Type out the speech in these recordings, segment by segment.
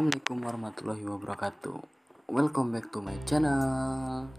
Assalamualaikum warahmatullahi wabarakatuh. Welcome back to my channel.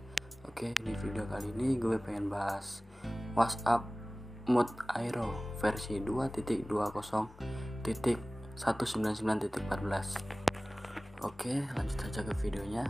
Oke di video kali ini gue pengen bahas WhatsApp Mode Aero versi 2.20.199.14 Oke lanjut saja ke videonya.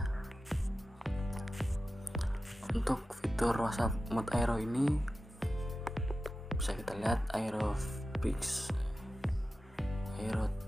Untuk fitur WhatsApp Mode Aero ini bisa kita lihat Aero Fix Aero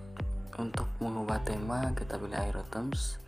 untuk mengubah tema kita pilih Terms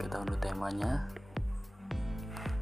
kita unduh temanya.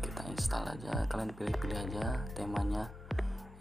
Kita install aja. Kalian pilih-pilih aja temanya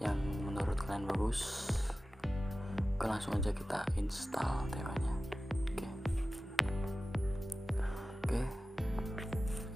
yang menurut kalian bagus. Oke langsung aja kita install temanya. Oke. Oke.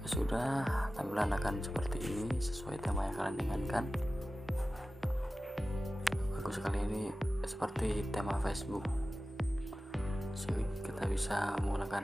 Sudah tampilan akan seperti ini sesuai tema yang kalian inginkan. Bagus sekali ini seperti tema Facebook kita bisa menggunakan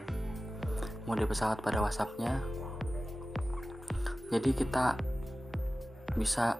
mode pesawat pada WhatsAppnya. Jadi kita bisa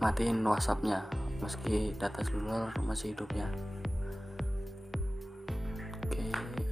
matiin WhatsAppnya meski data seluler masih hidupnya. Oke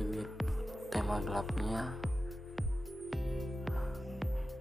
ini tema gelapnya.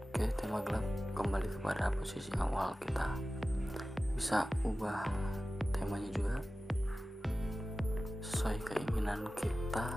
Oke tema gelap kembali kepada posisi awal kita. Bisa ubah temanya juga sesuai keinginan kita.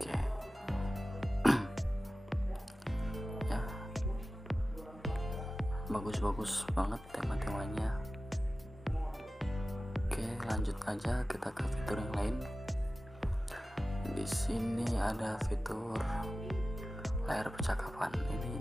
Oke. Ya. Bagus-bagus banget tema-temanya. Oke lanjut aja kita ke fitur yang lain. Di sini ada fitur layar percakapan. Ini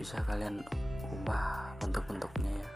bisa kalian ubah bentuk-bentuknya ya.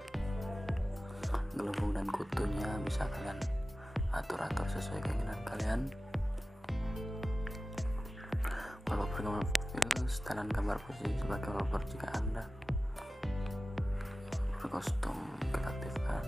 Gelembung dan kutunya bisa kalian atur-atur sesuai keinginan kalian. Wallpaper gambar profil setelan gambar posisi sebagai wallpaper jika anda berkostum kita aktifkan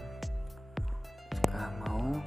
jika mau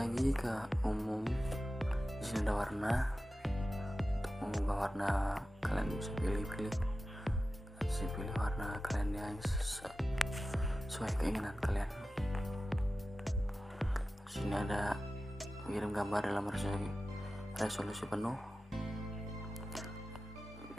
lagi ke umum di sini ada warna. Untuk mengubah warna kalian bisa pilih-pilih. Bisa pilih warna kalian yang sesuai keinginan kalian. Di sini ada mengirim gambar dalam resolusi, resolusi penuh.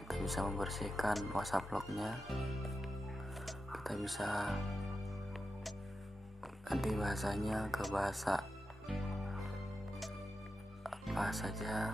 Kita bisa membersihkan WhatsApp lognya kita bisa ganti bahasanya ke bahasa apa saja?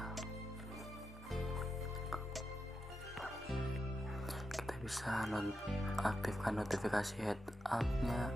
Kita bisa non aktifkan notifikasi head up-nya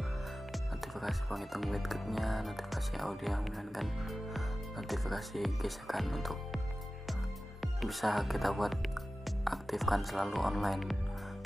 notifikasi penghitung widgetnya notifikasi audio yang menginginkan notifikasi gesekan untuk bisa kita buat aktifkan selalu online.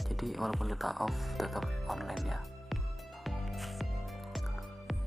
Jadi walaupun kita off tetap online ya.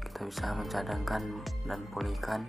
Kita bisa mencadangkan dan pulihkan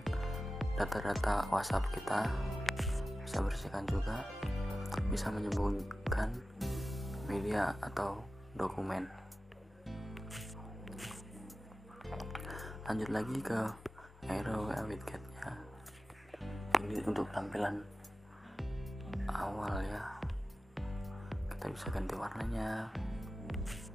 data-data WhatsApp kita bisa bersihkan juga bisa menyembunyikan media atau dokumen. Lanjut lagi ke Aero widgetnya. Ini untuk tampilan awal ya. Kita bisa ganti warnanya.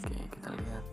Oke kita lihat.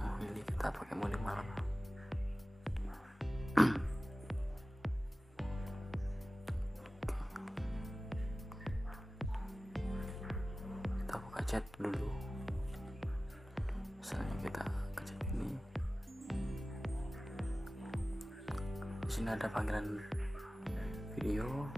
Oh, ini kita pakai mode malam chat dulu. Misalnya kita ke chat ini. Di sini ada panggilan video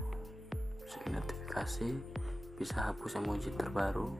bisa notifikasi bisa hapus emoji terbaru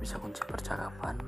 bisa kunci percakapan.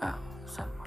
Ah sama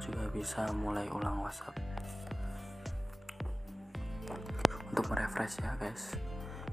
juga bisa mulai ulang WhatsApp. Untuk merefresh ya guys.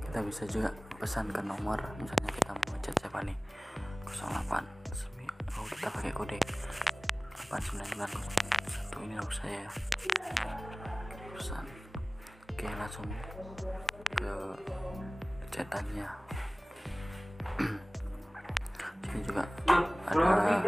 Kita bisa juga pesan ke nomor. Misalnya kita mau chat siapa nih? 08 oh kita pakai kode 89901 ini nomor saya ya. Pesan. Oke langsung ke chatannya. Sini juga ada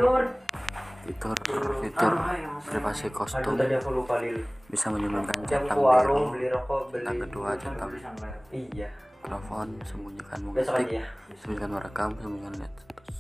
fitur fitur privasi kostum bisa menyembunyikan centang biru centang kedua centang iya. mikrofon sembunyikan mengetik ya. sembunyikan merekam sembunyikan status.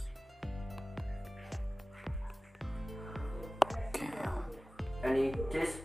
Oke. Any cheese?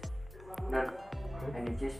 Dan any cheese?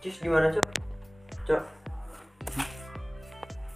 Cis gimana cok? Cok.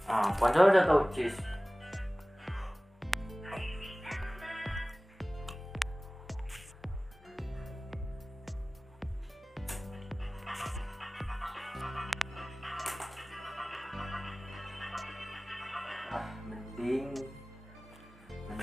Ah, ponsel udah tahu cheese.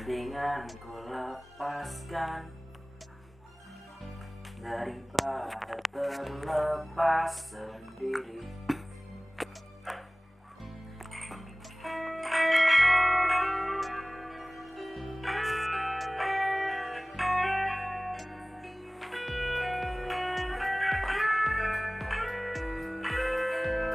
Mendingan ku lepaskan daripada terlepas sendiri.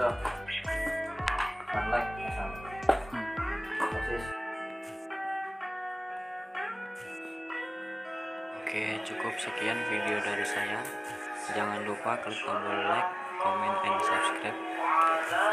One like. Sosis. Oke, cukup sekian video dari saya. Jangan lupa klik tombol like, comment, and subscribe.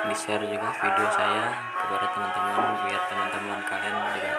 Di-share juga video saya kepada teman-teman biar teman-teman kalian juga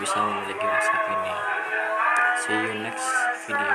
bisa memiliki WhatsApp ini. See you next video.